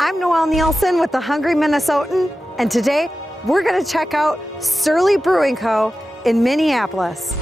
I'm Noelle Nielsen with the Hungry Minnesotan, and today we're going to check out Surly Brewing Co. in Minneapolis.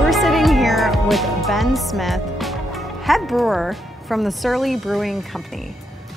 We're sitting here with Ben Smith, head brewer from the Surly Brewing Company.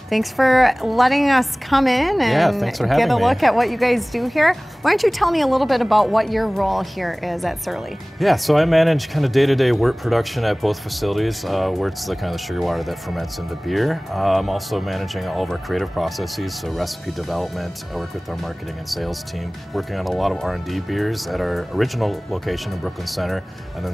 Thanks for letting us come in and for get a me. look at what you guys do here. Why don't you tell me a little bit about what your role here is at Surly? Yeah, so I manage kind of day-to-day wort production at both facilities. Uh, wort's the kind of the sugar water that ferments into beer. Uh, I'm also managing all of our creative processes, so recipe development. I work with our marketing and sales team, working on a lot of R&D beers at our original location in Brooklyn Center, and then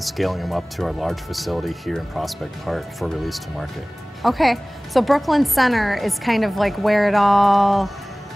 scaling them up to our large facility here in Prospect Park for release to market. Okay, so Brooklyn Center is kind of like where it all,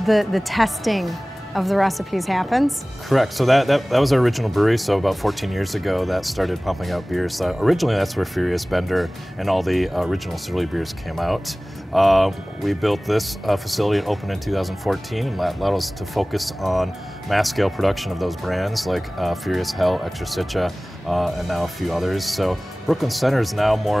the, the testing of the recipes happens. Correct. So that, that, that was our original brewery. So about 14 years ago, that started pumping out beers. So originally, that's where Furious Bender and all the uh, original Surly beers came out. Um, we built this uh, facility and opened in 2014, and that allowed us to focus on mass scale production of those brands like uh, Furious Hell, Extra Citra, uh, and now a few others. So Brooklyn Center is now more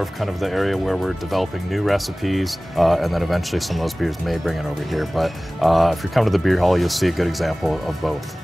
of kind of the area where we're developing new recipes, uh, and then eventually some of those beers may bring it over here. But uh, if you come to the beer hall, you'll see a good example of both.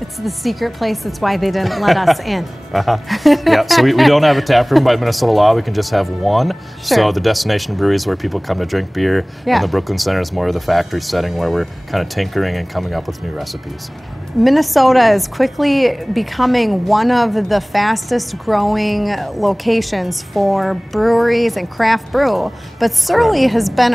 It's the secret place, that's why they didn't let us in. yeah, so we, we don't have a tap room by Minnesota law. We can just have one. Sure. So the destination brewery is where people come to drink beer, Yeah. and the Brooklyn Center is more of the factory setting where we're kind of tinkering and coming up with new recipes. Minnesota is quickly becoming one of the fastest growing locations for breweries and craft brew. But Surly has been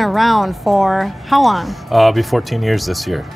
around for how long? Uh, be 14 years this year.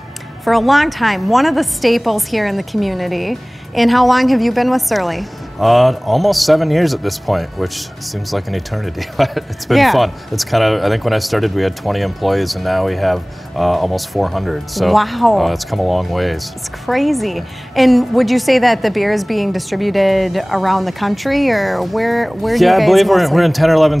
For a long time, one of the staples here in the community. And how long have you been with Surly? Uh, almost seven years at this point, which seems like an eternity, but it's been Yeah. fun. It's kind of, I think when I started, we had 20 employees, and now we have uh, almost 400. So Wow. uh, it's come a long ways. It's crazy. And would you say that the beer is being distributed around the country, or where where do Yeah, I believe we're, we're in 10 or 11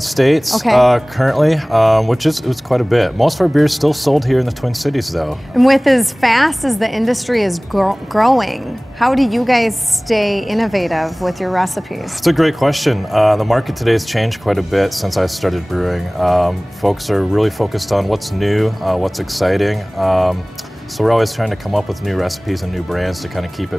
states Okay. uh, currently, um, which is it's quite a bit. Most of our beer is still sold here in the Twin Cities, though. And with as fast as the industry is gro- growing, how do you guys stay innovative with your recipes? It's a great question. Uh, the market today has changed quite a bit since I started brewing. Um, folks are really focused on what's new, uh, what's exciting. Um, so we're always trying to come up with new recipes and new brands to kind of keep it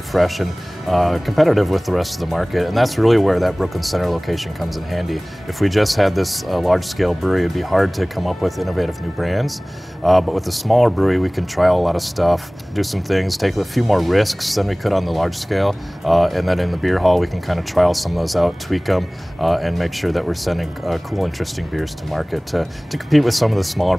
fresh and uh, competitive with the rest of the market. And that's really where that Brooklyn Center location comes in handy. If we just had this uh, large-scale brewery, it'd be hard to come up with innovative new brands. Uh, but with the smaller brewery, we can trial a lot of stuff, do some things, take a few more risks than we could on the large scale. Uh, and then in the beer hall, we can kind of trial some of those out, tweak them, uh, and make sure that we're sending cool, interesting beers to market to, to compete with some of the smaller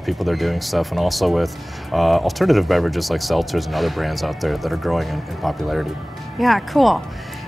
people that are doing stuff, and also with alternative beverages like seltzers and other brands out there that are growing in, in popularity. Yeah, cool.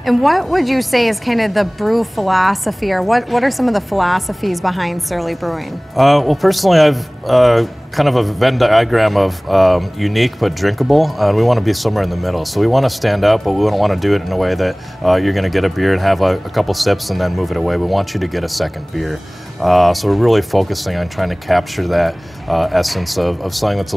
And what would you say is kind of the brew philosophy, or what, what are some of the philosophies behind Surly Brewing? Uh, well, personally, I've uh, kind of a Venn diagram of um, unique but drinkable. Uh, we want to be somewhere in the middle. So we want to stand out, but we don't want to do it in a way that uh, you're going to get a beer and have a, a couple sips and then move it away. We want you to get a second beer. Uh, so we're really focusing on trying to capture that uh, essence of, of something that's a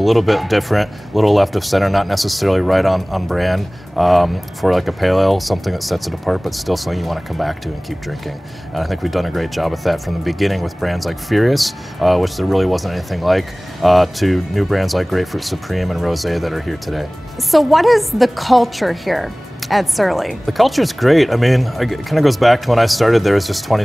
little bit different, a little left of center, not necessarily right on, on brand um, for like a pale ale, something that sets it apart, but still something you want to come back to and keep drinking. And I think we've done a great job with that from the beginning with brands like Furious, uh, which there really wasn't anything like, uh, to new brands like Grapefruit Supreme and Rosé that are here today. So, what is the culture here at Surly? The culture is great. I mean, it kind of goes back to when I started. There was just 20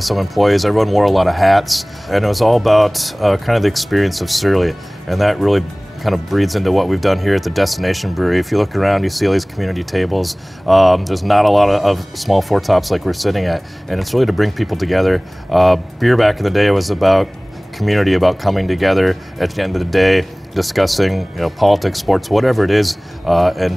some employees. Everyone wore a lot of hats, and it was all about uh, kind of the experience of Surly, and that really kind of breeds into what we've done here at the Destination Brewery. If you look around, you see all these community tables. Um, there's not a lot of, of small four tops like we're sitting at, and it's really to bring people together. Uh, beer back in the day was about community, about coming together at the end of the day discussing you know politics, sports, whatever it is, uh, and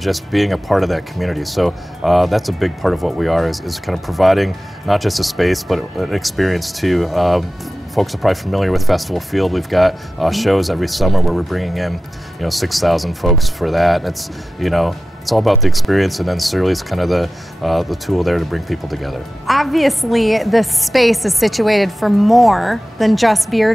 just being a part of that community. So uh, that's a big part of what we are is, is kind of providing not just a space but an experience to. Um, folks are probably familiar with Festival Field. We've got uh, shows every summer where we're bringing in you know 6,000 folks for that. It's you know it's all about the experience, and then Surly's kind of the uh, the tool there to bring people together. obviously, this space is situated for more than just beer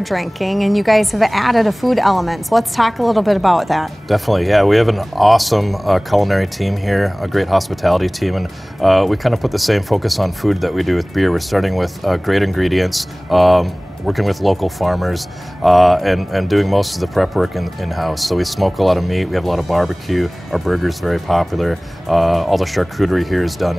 drinking, and you guys have added a food element. So let's talk a little bit about that. Definitely, yeah. We have an awesome uh, culinary team here, a great hospitality team, and uh, we kind of put the same focus on food that we do with beer. We're starting with uh, great ingredients. Um, working with local farmers uh, and, and doing most of the prep work in, in-house. So we smoke a lot of meat, we have a lot of barbecue, our burger's very popular. Uh, all the charcuterie here is done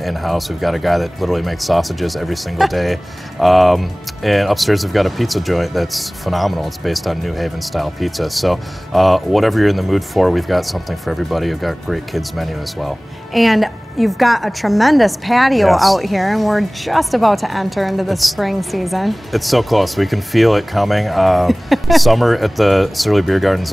in-house. We've got a guy that literally makes sausages every single day. Um, and upstairs we've got a pizza joint that's phenomenal. It's based on New Haven style pizza. So uh, whatever you're in the mood for, we've got something for everybody. We've got great kids menu as well. And you've got a tremendous patio Yes. out here, and we're just about to enter into the It's- spring season. It's so close. We can feel it coming. Um, summer at the Surly Beer Garden is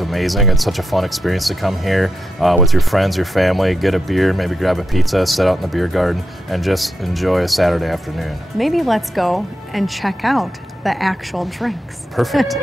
amazing. It's such a fun experience to come here uh, with your friends, your family, get a beer, maybe grab a pizza, sit out in the beer garden, and just enjoy a Saturday afternoon. Maybe let's go and check out the actual drinks. Perfect.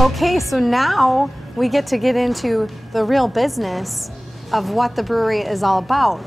Okay, so now we get to get into the real business of what the brewery is all about.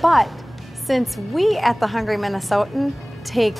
But since we at the Hungry Minnesotan take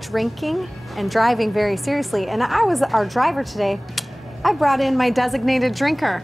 drinking and driving very seriously, and I was our driver today, I brought in my designated drinker.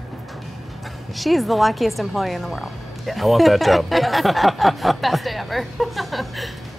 She's the luckiest employee in the world. I want that job. Best day ever.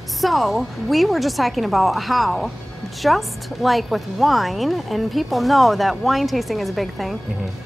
So, we were just talking about how, just like with wine, and people know that wine tasting is a big thing,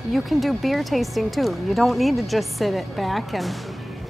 you can do beer tasting too. You don't need to just sit it back and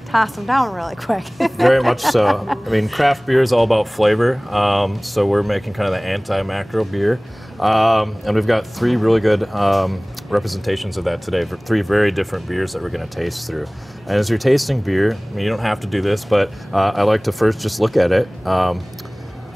toss them down really quick. Very much so. I mean, craft beer is all about flavor. Um, so we're making kind of the anti-macro beer, um, and we've got three really good um, representations of that today. For three very different beers that we're going to taste through. And as you're tasting beer, I mean, you don't have to do this, but uh, I like to first just look at it. Um,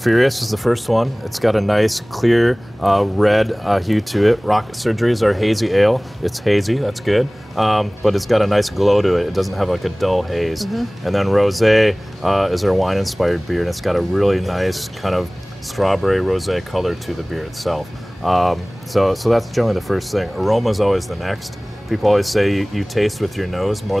Furious is the first one. It's got a nice, clear, uh, red uh, hue to it. Rocket Surgery is our hazy ale. It's hazy, that's good, um, but it's got a nice glow to it. It doesn't have like a dull haze. And then Rosé uh, is our wine-inspired beer, and it's got a really nice kind of strawberry rosé color to the beer itself. Um, so, so that's generally the first thing. Aroma is always the next. People always say you, you taste with your nose more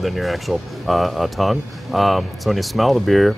than your actual uh, uh, tongue. Um, so when you smell the beer,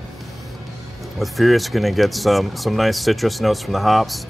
with Furious, you're going to get some some nice citrus notes from the hops.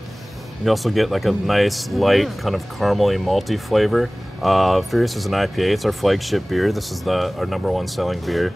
You also get like a nice light kind of caramely malty flavor. Uh, Furious is an IPA. It's our flagship beer. This is the our number one selling beer,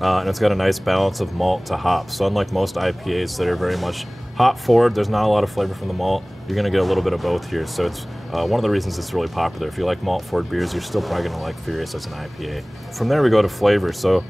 uh, and it's got a nice balance of malt to hop. So unlike most IPAs that are very much hop forward, there's not a lot of flavor from the malt. You're going to get a little bit of both here. So it's uh, one of the reasons it's really popular. If you like malt forward beers, you're still probably going to like Furious as an IPA. From there we go to flavor. So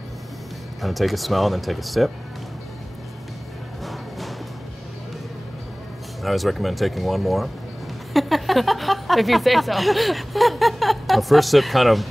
kind of take a smell and then take a sip. I always recommend taking one more. if you say so. The first sip kind of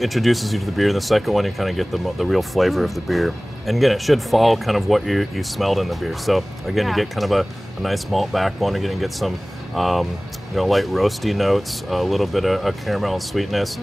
introduces you to the beer, and the second one you kind of get the, the real flavor of the beer. And again, it should follow kind of what you, you smelled in the beer. So again, Yeah. you get kind of a, a nice malt backbone. Again, you get some um, you know light roasty notes, a little bit of, of caramel and sweetness,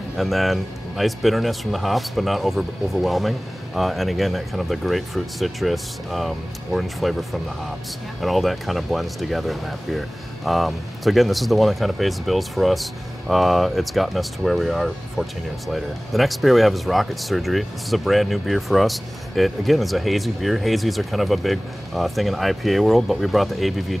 and then nice bitterness from the hops, but not over, overwhelming. Uh, and again, that kind of the grapefruit, citrus, um, orange flavor from the hops, and all that kind of blends together in that beer. Um, so again, this is the one that kind of pays the bills for us. Uh, it's gotten us to where we are 14 years later. The next beer we have is Rocket Surgery. This is a brand new beer for us. It again is a hazy beer. Hazies are kind of a big uh, thing in the IPA world, but we brought the ABV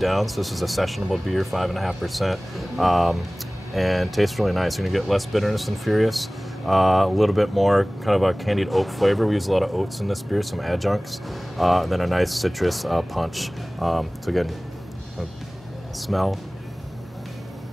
down. So this is a sessionable beer, five and a half percent, um, and tastes really nice. You're gonna get less bitterness than Furious. Uh, a little bit more kind of a candied oak flavor. We use a lot of oats in this beer, some adjuncts, uh, then a nice citrus uh, punch. Um, so again, smell.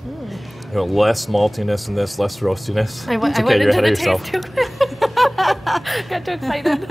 You know, less maltiness in this, less roastiness. I went, It's I went you're into ahead the of yourself. taste too quick. Got too excited.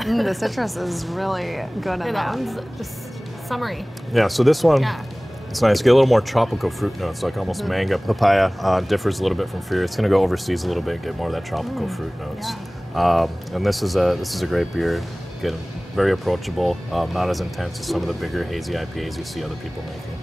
Mm, the citrus is really good in Yeah, that that. one's just summery. Yeah, so this one, Yeah. It's nice. Get a little more tropical fruit notes, like almost mango. Papaya uh, differs a little bit from Furious. It's going to go overseas a little bit, and get more of that tropical Mm. fruit notes. Um, and this is a this is a great beer. Again, very approachable, um, not as intense as some of the bigger hazy IPAs you see other people making.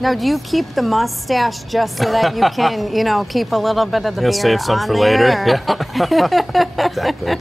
Now, do you keep the mustache just so that you can, you know, keep a little bit of the I'm beer save some for later. Yeah, exactly.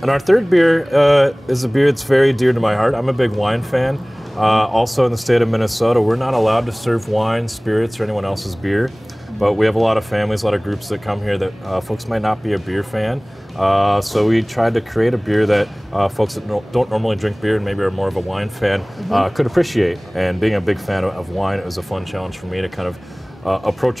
And our third beer uh, is a beer that's very dear to my heart. I'm a big wine fan. Uh, also in the state of Minnesota, we're not allowed to serve wine, spirits, or anyone else's beer. But we have a lot of families, a lot of groups that come here that uh, folks might not be a beer fan. Uh, so we tried to create a beer that uh, folks that no, don't normally drink beer and maybe are more of a wine fan uh, could appreciate. And being a big fan of, of wine, it was a fun challenge for me to kind of uh, approach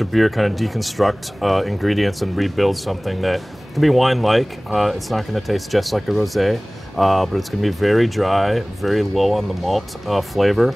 a beer, kind of deconstruct uh, ingredients and rebuild something that can be wine-like. Uh, it's not going to taste just like a rosé, uh, but it's going to be very dry, very low on the malt uh, flavor.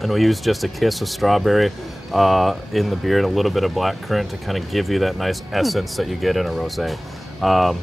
And we use just a kiss of strawberry uh, in the beer and a little bit of black currant to kind of give you that nice essence that you get in a rosé. Um,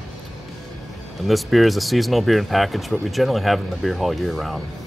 and this beer is a seasonal beer and package, but we generally have it in the beer hall year round.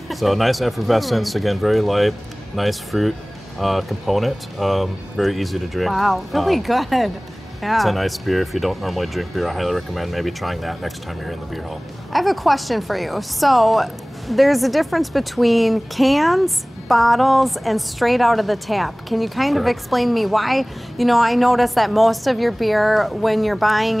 So nice effervescence, again, very light, nice fruit uh, component, um, very easy to drink. Wow, really Um, good. Yeah. It's a nice beer. If you don't normally drink beer, I highly recommend maybe trying that next time you're in the beer hall. I have a question for you. So, there's a difference between cans, bottles, and straight out of the tap. Can you kind of explain me why? You know, I noticed that most of your beer, when you're buying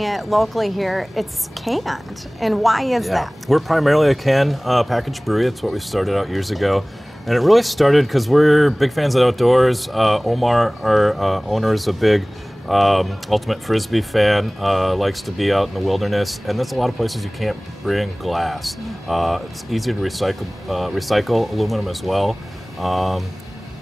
it locally here, it's canned. And why is that? We're primarily a can uh, package brewery. That's what we started out years ago. And it really started because we're big fans of outdoors. Uh, Omar, our uh, owner, is a big um, ultimate frisbee fan. Uh, likes to be out in the wilderness, and there's a lot of places you can't bring glass. Uh, it's easier to recycle uh, recycle aluminum as well. Um,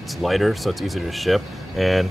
it's lighter, so it's easier to ship, and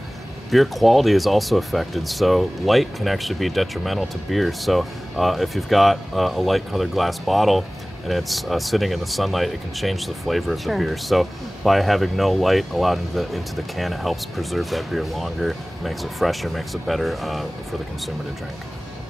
beer quality is also affected. So light can actually be detrimental to beer. So uh, if you've got uh, a light colored glass bottle and it's uh, sitting in the sunlight, it can change the flavor of Sure. the beer. So by having no light allowed into the, into the can, it helps preserve that beer longer, makes it fresher, makes it better uh, for the consumer to drink.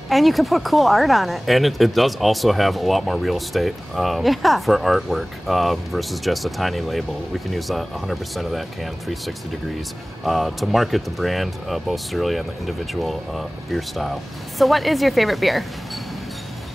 And you can put cool art on it. And it, it does also have a lot more real estate um, Yeah. for artwork um, versus just a tiny label. We can use uh, 100% of that can, 360 degrees, uh, to market the brand, uh, both Surly and the individual uh, beer style. So, what is your favorite beer?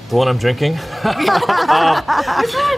The one I'm drinking? um,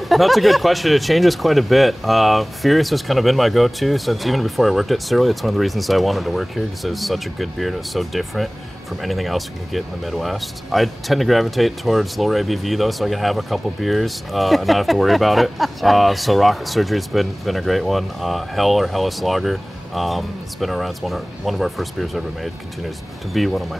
that's a good question. It changes quite a bit. Uh, Furious has kind of been my go-to since even before I worked at Surly. It's one of the reasons I wanted to work here because it was such a good beer and it was so different from anything else you can get in the Midwest. I tend to gravitate towards lower ABV though, so I can have a couple beers uh, and not have to worry about it. Uh, so Rocket Surgery's been been a great one. Uh, Hell or Helles Lager. Um, it's been around. It's one of, one of our first beers ever made. Continues to be one of my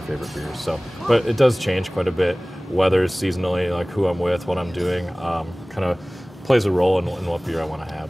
favorite beers. So, but it does change quite a bit. Weather, seasonally, like who I'm with, what I'm doing, um, kind of plays a role in, in what beer I want to have.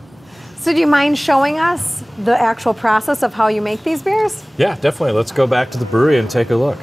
So, do you mind showing us the actual process of how you make these beers? Yeah, definitely. Let's go back to the brewery and take a look.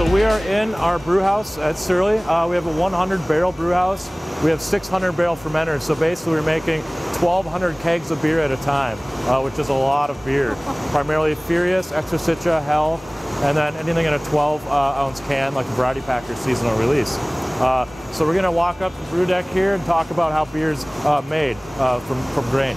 So we are in our brew house at Surly. Uh, we have a 100 barrel brew house. We have 600 barrel fermenters. So basically, we're making 1,200 kegs of beer at a time, uh, which is a lot of beer. Primarily Furious, Extra Citra, Hell, and then anything in a 12 uh, ounce can, like a Variety Packer seasonal release. Uh, so we're gonna walk up the brew deck here and talk about how beer's uh, made uh, from, from grain.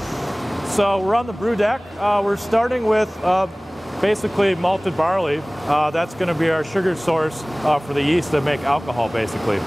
So we're on the brew deck. Uh, we're starting with uh, basically malted barley. Uh, that's going to be our sugar source uh, for the yeast that make alcohol, basically.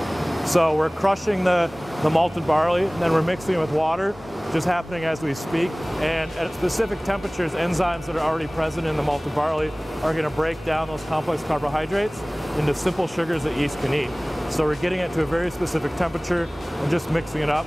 So we're crushing the, the malted barley, and then we're mixing it with water, just happening as we speak. And at specific temperatures, enzymes that are already present in the malted barley are going to break down those complex carbohydrates into simple sugars that yeast can eat. So we're getting it to a very specific temperature and just mixing it up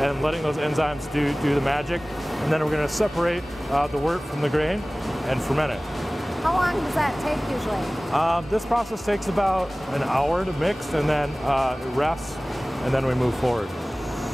and letting those enzymes do, do the magic. And then we're going to separate uh, the wort from the grain and ferment it. How long does that take usually? Um, this process takes about an hour to mix and then uh, it rests and then we move forward.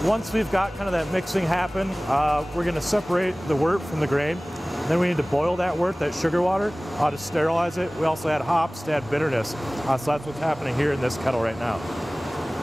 Once we've got kind of that mixing happen, uh, we're going to separate the wort from the grain. Then we need to boil that wort, that sugar water, uh, to sterilize it. We also add hops to add bitterness. Uh, so that's what's happening here in this kettle right now.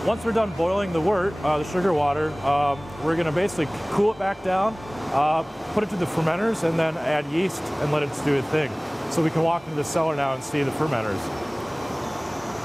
Once we're done boiling the wort, uh, the sugar water, um, we're going to basically cool it back down, uh, put it to the fermenters, and then add yeast and let it do its thing. So we can walk into the cellar now and see the fermenters.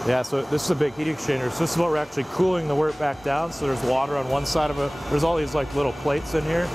Yeah, so this is a big heat exchanger. So this is what we're actually cooling the wort back down. So there's water on one side of it. There's all these like little plates in here.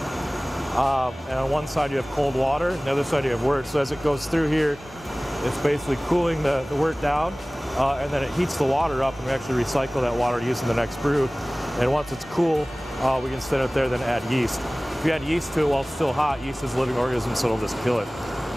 Uh, and on one side you have cold water, and the other side you have wort. So as it goes through here, it's basically cooling the, the wort down, uh, and then it heats the water up, and we actually recycle that water to use in the next brew. And once it's cool, uh, we can set it there, then add yeast. If you add yeast to it while it's still hot, yeast is a living organism, so it'll just kill it.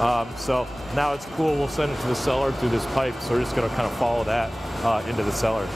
Um, so now it's cool. We'll send it to the cellar through this pipe. So we're just going to kind of follow that uh, into the cellar.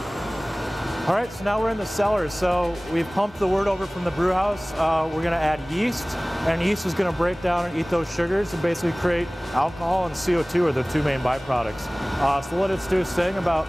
All right, so now we're in the cellar. So we've pumped the wort over from the brew house. Uh, we're going to add yeast, and yeast is going to break down and eat those sugars and basically create alcohol and CO2 are the two main byproducts. Uh, so let it do its thing about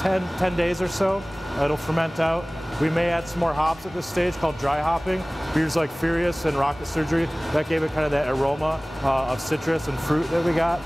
10, 10 days or so. It'll ferment out. We may add some more hops at this stage called dry hopping. Beers like Furious and Rocket Surgery, that gave it kind of that aroma uh, of citrus and fruit that we got.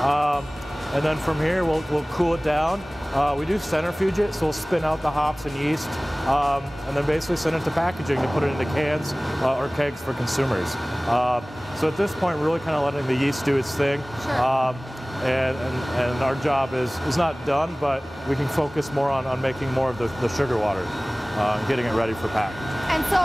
Um, and then from here, we'll, we'll cool it down. Uh, we do centrifuge it, so we'll spin out the hops and yeast, um, and then basically send it to packaging to put it into cans uh, or kegs for consumers. Uh, so at this point, we're really kind of letting the yeast do its thing. Sure. Um, and, and, and our job is, is not done, but we can focus more on, on making more of the, the sugar water, uh, getting it ready for pack. And so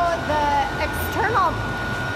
the external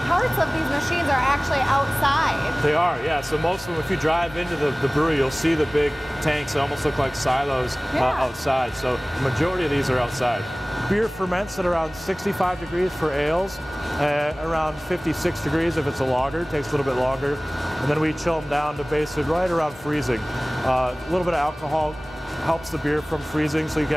parts of these machines are actually outside. They are, yeah. So most of them, if you drive into the, the brewery, you'll see the big tanks. They almost look like silos Yeah. uh, outside. So the majority of these are outside. Beer ferments at around 65 degrees for ales, uh, around 56 degrees if it's a lager. Takes a little bit longer. And then we chill them down to basically right around freezing. Uh, a little bit of alcohol helps the beer from freezing, so you can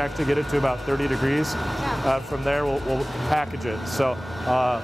actually get it to about 30 degrees. Yeah. Uh, from there, we'll, we'll package it. So, uh,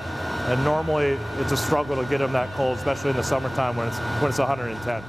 and normally it's a struggle to get them that cold, especially in the summertime when it's when it's 110.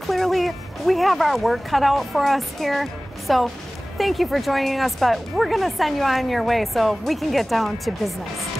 Clearly, we have our work cut out for us here. So thank you for joining us, but we're going to send you on your way so we can get down to business.